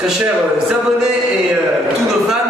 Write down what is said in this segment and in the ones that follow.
très chers euh, abonnés et euh, tous nos fans,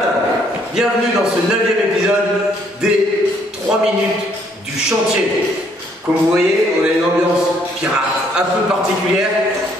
bienvenue dans ce neuvième épisode des 3 minutes du chantier. Comme vous voyez, on a une ambiance pirate un peu particulière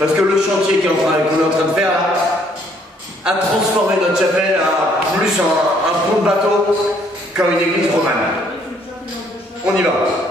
parce que le chantier qu'on est, en train de faire a transformé notre chapelle à plus un, un pont de bateau qu'en une église romane. On y va.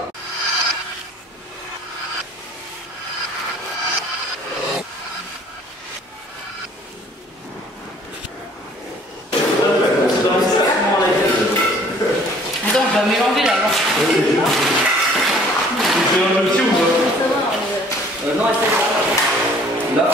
Je vais mélanger là. Tu fais un aussi ou pas Euh, non, essaye. Là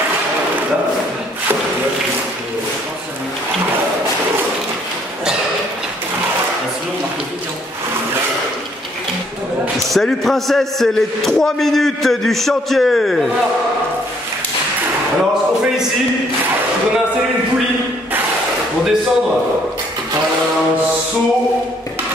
Là Sinon, on marque le pied, hein. Salut princesse, c'est les 3 minutes du chantier Alors, ce qu'on fait ici, c'est qu'on a installé une poulie pour descendre un seau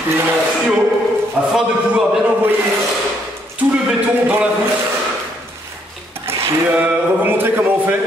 et un tuyau afin de pouvoir bien envoyer tout le béton dans la voûte. Et euh, on va vous montrer comment on fait.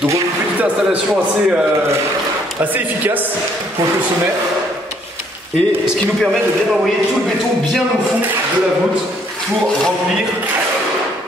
Donc, une petite installation assez, euh, assez efficace contre le sommet. Et ce qui nous permet de bien envoyer tout le béton bien au fond de la voûte pour remplir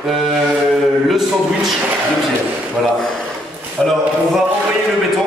euh, le sandwich de pierre. Voilà. Alors, on va envoyer le béton.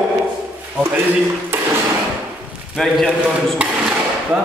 Allez-y. Avec directement le Alors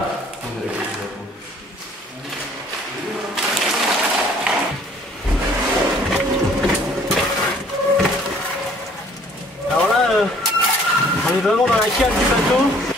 là, euh, on est vraiment dans la cale du bateau.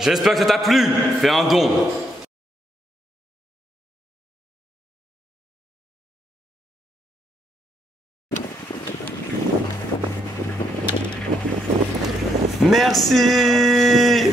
J'espère que ça t'a plu. Fais un don. Merci